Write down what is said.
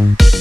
sound.